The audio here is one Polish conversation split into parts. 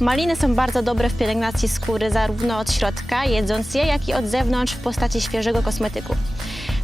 Maliny są bardzo dobre w pielęgnacji skóry zarówno od środka, jedząc je, jak i od zewnątrz w postaci świeżego kosmetyku.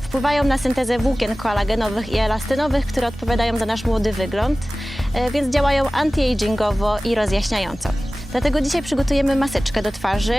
Wpływają na syntezę włókien koalagenowych i elastynowych, które odpowiadają za nasz młody wygląd, e, więc działają anti-agingowo i rozjaśniająco. Dlatego dzisiaj przygotujemy maseczkę do twarzy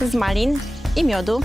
z malin i miodu.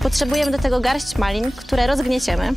Potrzebujemy do tego garść malin, które rozgnieciemy.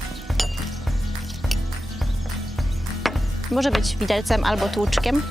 Może być widelcem albo tłuczkiem.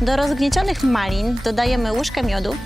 Do rozgniecionych malin dodajemy łyżkę miodu,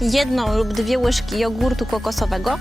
jedną lub dwie łyżki jogurtu kokosowego,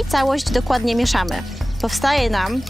i całość dokładnie mieszamy. Powstaje nam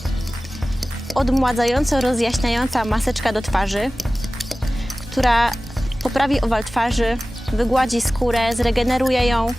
odmładzająco rozjaśniająca maseczka do twarzy, która poprawi owal twarzy, wygładzi skórę, zregeneruje ją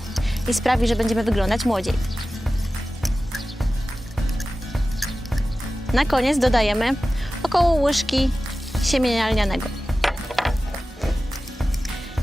i sprawi, że będziemy wyglądać młodziej. Na koniec dodajemy około łyżki siemienia lnianego.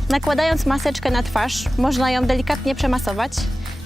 Nakładając maseczkę na twarz, można ją delikatnie przemasować.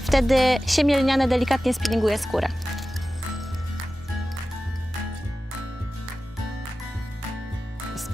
Wtedy siemię lniane delikatnie spininguje skórę.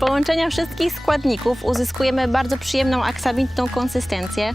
Połączenia wszystkich składników uzyskujemy bardzo przyjemną aksamitną konsystencję.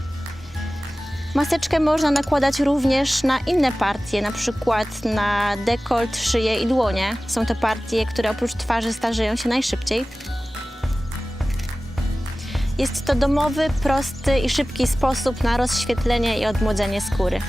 Maseczkę można nakładać również na inne partie, na przykład na dekolt, szyję i dłonie. Są to partie, które oprócz twarzy starzeją się najszybciej. Jest to domowy, prosty i szybki sposób na rozświetlenie i odmłodzenie skóry.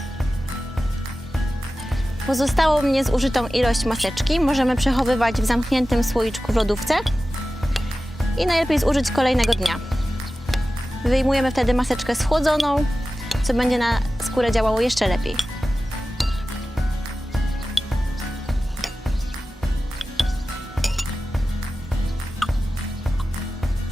Pozostałą niezużytą ilość maseczki możemy przechowywać w zamkniętym słoiczku w lodówce i najlepiej zużyć kolejnego dnia. Wyjmujemy wtedy maseczkę schłodzoną, co będzie na skórę działało jeszcze lepiej.